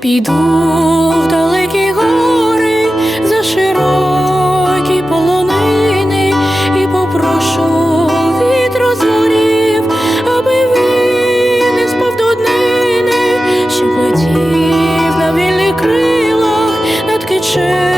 Піду в далекі гори за широкі полонини і попрошу від розорів, аби він не спав до днини, що летів на вільних крилах над кичем.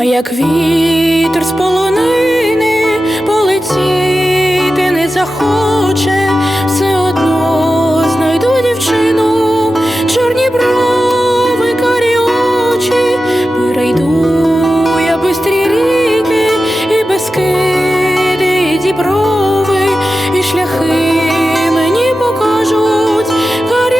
А як вітер з полонини полетіти не захоче.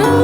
on